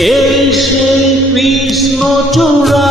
এই সেই কৃষ্ণ চূড়া,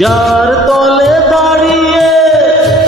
যার তলে দাঁড়িয়ে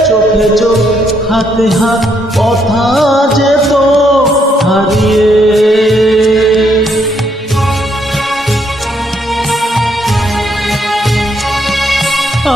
চোখে চোখ, হাতে হাত, কথা যেত হারিয়ে।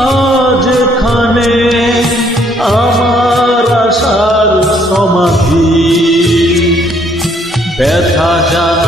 আজ এখানে আমার আশার সমাধি। ব্যথা ভাষা